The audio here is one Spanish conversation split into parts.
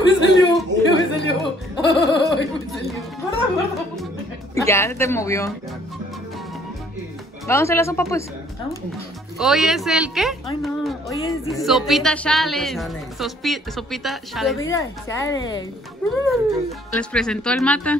Me salió, ya me salió. Ay, me salió. Ya se te movió. Vamos a la sopa, pues. Hoy es el qué? Ay, no. Hoy es 17. Sopita challenge. Sospi- sopita challenge. Challenge. Les presentó el mata.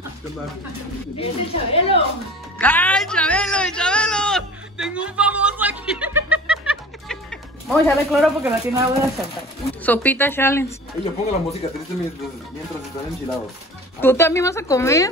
Es el Chabelo. ¡Ay, Chabelo, Chabelo! Tengo un famoso aquí. Vamos a echarle cloro porque no tiene agua de saltar. Sopita challenge. Oye, pongo la música triste mientras, mientras están enchilados. ¿Tú también vas a comer?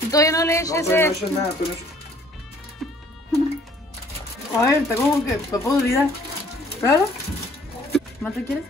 ¿Y todavía no le No, eches pero no el- eches nada, pero no A ver, tengo como que me puedo olvidar. ¿Claro? ¿Más te quieres?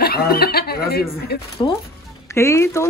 Ay, gracias. ¿Tú? Sí, todo.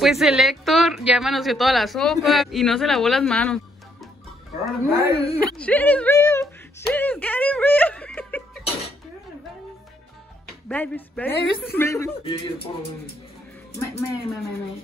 Pues el Héctor ya manoseó toda la sopa y no se lavó las manos. Coronavirus. Shit is getting real. Babies, babies, babies. Y ahí es por un- Me, me, me, me, me.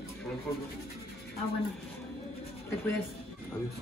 Ah, bueno. Te cuidas. Adiós.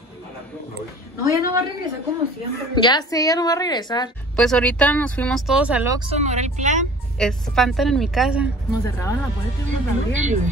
No, ya no va a regresar como siempre. Ya sé, ya no va a regresar. Pues ahorita nos fuimos todos al Oxxo, no era el plan. Es Fantan en mi casa. Nos cerraban la puerta y nos abrían.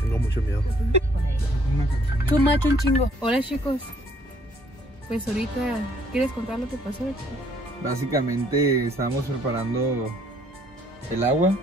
Tengo mucho miedo. Tú macho un chingo. Hola chicos. Pues ahorita, ¿quieres contar lo que pasó? Básicamente estábamos preparando el agua.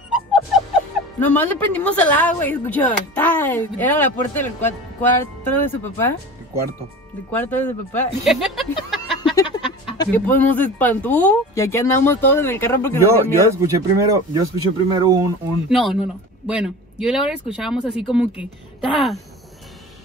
Nomás le prendimos al agua y escuchó. ¡Tal! Era la puerta del cua- cuarto de su papá. El cuarto. Del cuarto de su papá. y pues nos espantó. Y aquí andamos todos en el carro porque nos Yo, dio yo escuché primero, yo escuché primero un, un No, no, no. Bueno, yo y Laura escuchábamos así como que. ¡Ta!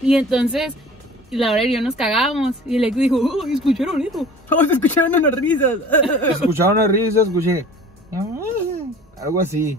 Y entonces Laura y yo nos cagamos. Y el ex dijo, ¡Oh, escucharon eso! Todos escucharon unas risas. escucharon una risa, escuché algo así.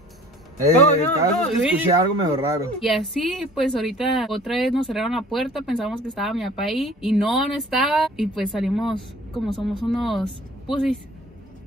Eh, No, no, cada no, vez que escuché algo me raro. Y así, pues ahorita otra vez nos cerraron la puerta, pensamos que estaba mi papá ahí y no, no estaba. Y pues salimos como somos unos pussies.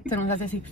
Se nos hace así.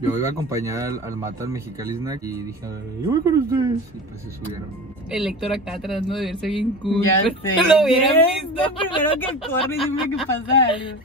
Yo iba a acompañar al, al mata al Mexicali Snack y dije, yo voy con ustedes. Y pues se subieron. El lector acá tratando de verse bien cool. Ya sé. Lo hubieran visto. Primero que corre siempre que pasa algo.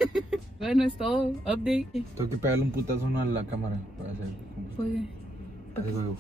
Bueno, es todo. Update. Tengo que pegarle un putazo a la cámara para hacer. Pues, como,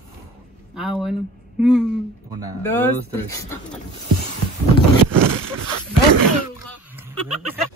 ah, bueno. Una, Dos. dos, tres.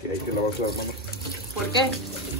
Que hay que lavarse las manos. ¿Por qué?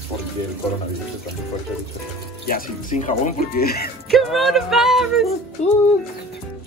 Porque el coronavirus está muy fuerte ahorita. Ya, sin, sin jabón, porque. Coronavirus.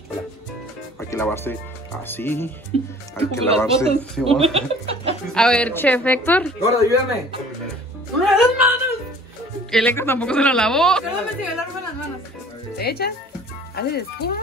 Hola. Hay que lavarse así. Hay que lavarse. Sí, bueno. A ver, chef Héctor. Gordo, ayúdame. ¡Una de las manos! El Héctor tampoco se lo lavó. Solamente me largo las manos. Te echas, haces espuma.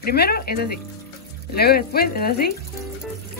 Primero es así. Luego después es así.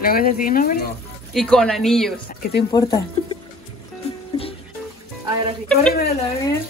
Luego es así, ¿no, güey? No. Y con anillos. ¿Qué te importa? A ver, así. Córreme la bien.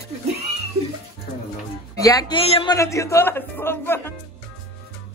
Ya que ya manoteó toda la sopa.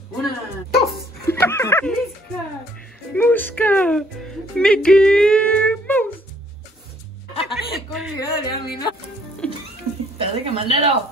Una. Dos. Isca. Musca. Mickey Mouse. Con mi de a mí, ¿no? Te hace que mandero.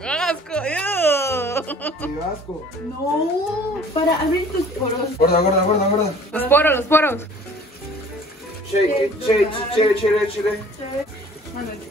¡Asco! ew. Qué asco. No. Para abrir tus poros. Gorda, gorda, gorda, gorda. Los poros, los poros. Shake it, shake, shake, shake, shake. Mándate.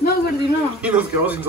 No, gordi, no. Y nos quedamos sin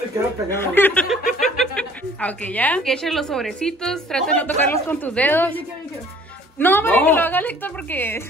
Se queda pegado. Ah, Ok, ya. Echen los sobrecitos. Trata de no tocarlos con tus dedos. No, No. que lo haga el Héctor porque.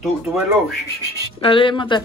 Tú, tú velo. Dale, mata.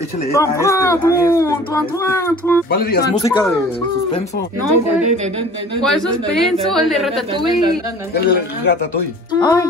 Échale a este, a este. Vale, digas música de suspenso. No, ¿cuál, ¿cuál suspenso? El de Ratatouille. El de Ratatouille. Ay.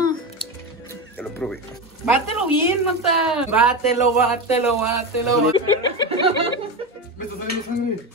Ya lo probé. Bátelo bien, mata. Bátelo, bátelo, bátelo. Me está saliendo sangre.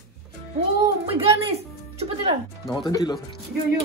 Oh, my goodness. Chúpatela. No, tan chilosa. Yo, yo.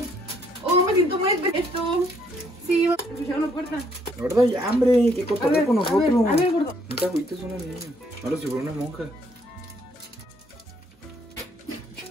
Oh, me siento muy esto. Sí, escucharon la puerta. La verdad, ya hambre, que A cotorreo con a ver, nosotros. a ver, gordo. Nunca fuiste una niña. No si fuera una monja.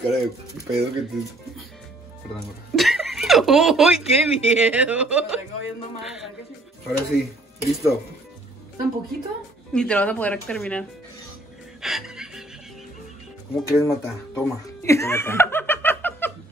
Cara de pedo que te. Perdón, gorda. Uy, qué miedo. Tengo viendo mal. Ahora sí, listo. ¿Tan poquito? Ni te lo vas a poder terminar. ¿Cómo crees, Mata? Toma. Mata.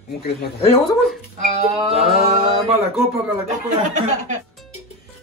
¿Cómo crees, Mata? ¡Eh, vamos, vamos! ¡Ah! ¡Para la copa, para la copa!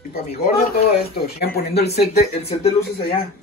y para mi gordo todo esto. Sigan poniendo el set de, el set de luces allá.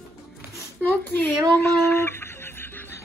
No quiero, mamá.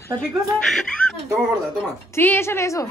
¿Está picosa? Toma, gorda, toma. Sí, échale eso.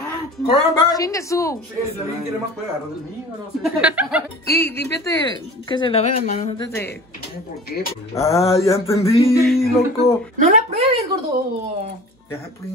¡Corran, Chingue su. Si alguien quiere más puede agarrar del mío, no sé. Y límpiate que se lave las manos antes de. ¿Por qué? Ah, ya entendí, loco. ¡No la pruebes, gordo! Ya, pues.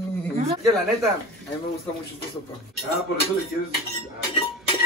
Que la neta, a mí me gusta mucho esta sopa. Ah, por eso le quieres.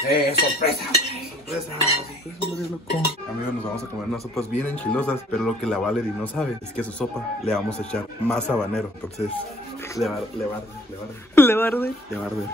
Eh, sorpresa, güey. Sorpresa, sorpresa, loco. Amigos, nos vamos a comer unas sopas bien enchilosas. Pero lo que la Valerie no sabe es que a su sopa le vamos a echar más habanero. Entonces, le va, le va, le va, Le barde. le va a arder.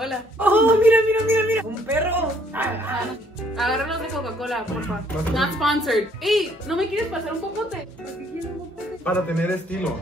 Hola. ¡Oh, mira, mira, mira, mira! ¡Un perro! Agárralos de Coca-Cola, porfa. Not sponsored. ¡Ey! ¿No me quieres pasar un popote? Para tener estilo.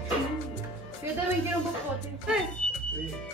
Yo también quiero un popote.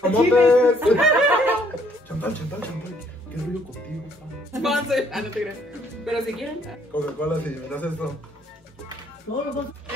¡Camotes! chantal, chantal, chantal. ¿Qué ruido contigo, pa? Sponsor. Ah, no te creas. Pero si quieren. Coca-Cola, si me das esto.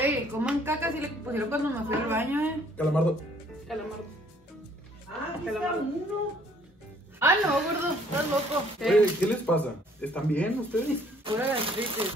Ey, coman caca si le pusieron cuando me fui al baño, eh. Calamardo. Calamardo. ¡Ah, aquí está uno! Ah, no, gordo. Estás loco. Oye, ¿qué les pasa? ¿Están bien ustedes? Pura gastritis.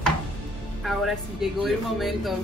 Ahora sí llegó el momento. No.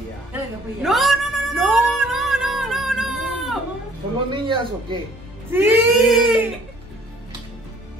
¡No, no, no, no! ¡No, no, no, no! ¿Somos niñas o qué? ¡Sí!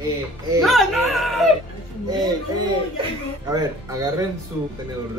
Eh, eh. ¡No, no! Eh, eh. A ver, agarren su tenedor.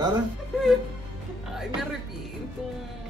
Ay, me arrepiento.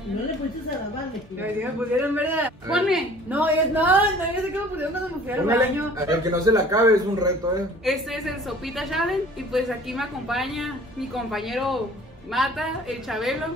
No le pusiste a la Vale. Ay, me pusieron, ¿verdad? Ponme. No, yo, no, no, yo sé que me pusieron cuando me fui al baño. A ver, que no se la acabe es un reto, ¿eh? Este es el Sopita Challenge. Y pues aquí me acompaña mi compañero Mata, el Chabelo.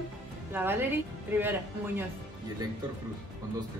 La Valerie Rivera Muñoz. Y el Héctor Cruz, con dos T.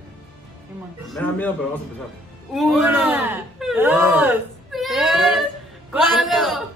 Simón. Me da miedo, pero vamos a empezar. Una, dos, tres, ¡Cuatro!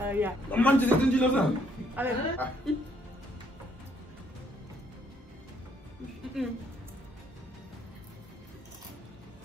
Ah, ya. No manches, está enchilosa. A ver.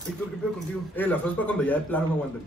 Víctor, ¿qué pedo contigo? Eh, la sopa cuando ya de plano no aguantan.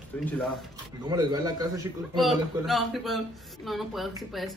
Estoy enchilada. ¿Y cómo les va en la casa, chicos? ¿Cómo les va en la escuela? No, sí puedo. No, no puedo, sí puedes.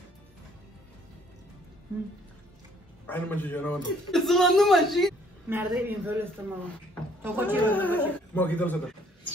Ay, no manches, yo no aguanto. Sudando machín. Me arde bien feo el estómago. Ojo chido, ojo chido. ¿Cómo quito el seta?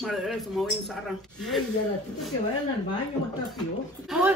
Madre, el estómago bien zarra. No, y a las chicas que vayan al baño, más rápido. Amor.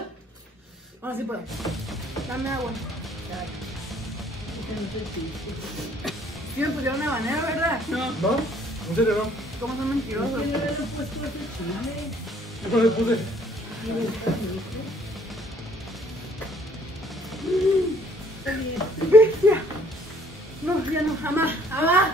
Ahora sí puedo. Dame agua. Sí me pusieron una banera, ¿verdad? No, ¿No? ¿En serio no? ¿cómo son mentirosos? ¿Quién le puesto ese? ¿Qué no le puse? ¡Bestia! No, ya no, jamás, jamás.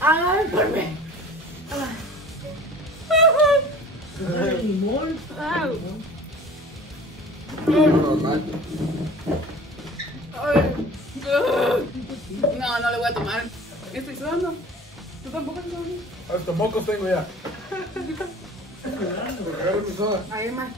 ¡Ay, por mí! Limón. No, no le voy a tomar. Estoy sudando. ¿Tú tampoco estás sudando? Hasta mocos tengo ya. Agarra mi soda. Hay más.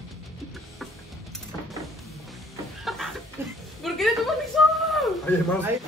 ¿Por qué le tomas mi soda? Ay, hermanos. ¡Ay,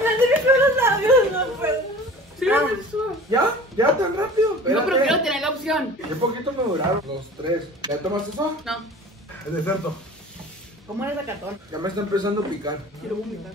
me han los labios! No puedo. Sí, soda. ¿Ya? ¿Ya tan rápido? No, pero Espérate. quiero tener la opción. Qué poquito me duraron. Los tres. ¿Ya tomas eso? No, Es desierto. ¿Cómo eres acatón? Ya me está empezando a picar. quiero vomitar.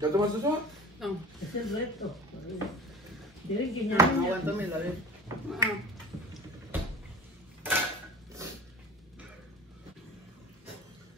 ¿Ya tomas eso? No, Es el reto. Quieren que No, ya no aguanto mis labios. ah.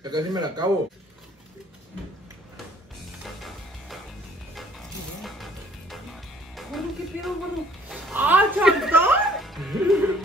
Ya casi me la acabo. Gordo, ¿qué pedo, gordo? ¡Ah, chantal!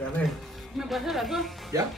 Gané. ¿Me puedes hacer la soda? ¿Ya?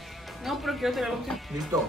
No, pero quiero tener la opción. Listo.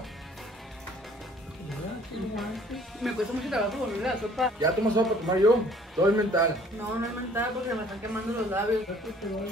Me cuesta mucho trabajo volver la sopa. Ya tomas sopa para tomar yo. Todo es mental. No, no es mental porque me están quemando los labios.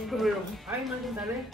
Pero, ay, no es mental, ¿eh?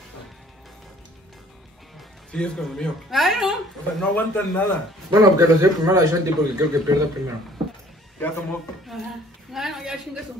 Sí, es con el mío. ¡Ay, no! O sea, no aguantan nada. Bueno, porque lo sé primero a Shanti porque creo que pierda primero. Ya tomó. Ajá. Ay, no, ya chingue eso.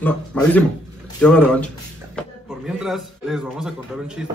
No, malísimo. Yo me revancha. Por mientras, les vamos a contar un chiste.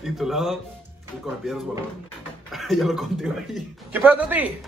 Titulado. El piedras volador. ya lo conté ahí. ¿Qué pedo, Tati?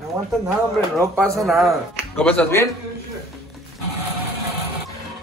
No aguanta nada, hombre, no pasa nada. ¿Cómo estás? ¿Bien?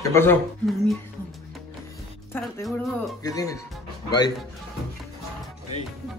¿Qué pasó? Salte, gordo. ¿Qué tienes? Bye.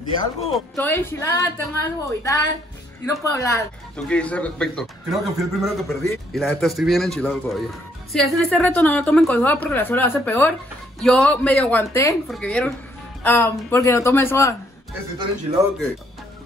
Di algo. Estoy enchilada, tengo de vomitar y no puedo hablar. ¿Tú qué dices al respecto? Creo que fui el primero que perdí. Y la neta estoy bien enchilado todavía. Si hacen este reto, no lo tomen con soda porque la soda hace peor. Yo medio aguanté, porque vieron, Am, porque no tomé soda. Estoy tan enchilado que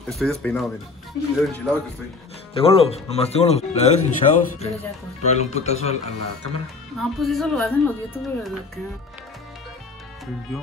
estoy despeinado, miren. Estoy tan enchilado que estoy. Tengo los, nomás tengo los labios hinchados. Tú dale un putazo a, a la cámara. No, pues eso lo hacen los youtubers de acá. Yo.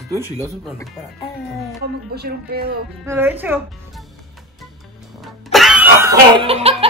Estoy enchiloso, pero no para. Como que puedo echar un pedo. Me lo he hecho.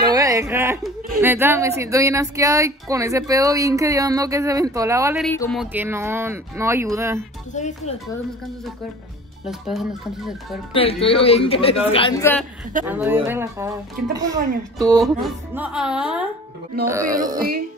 Lo voy a dejar. Neta, me siento bien asqueada y con ese pedo bien que que se aventó la Valerie, como que no, no ayuda. ¿Tú sabías que los pedos son los cantos del cuerpo? Los pedos son los cantos del cuerpo. El tuyo bien que descansa. Ando bien relajada. ¿Quién tapó el baño? Tú. No, ah. No, pero yo no fui.